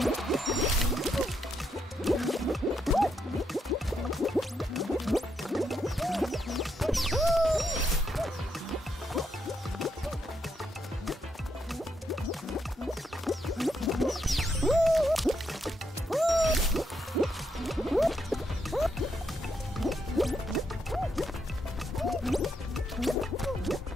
Woo!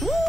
Woo!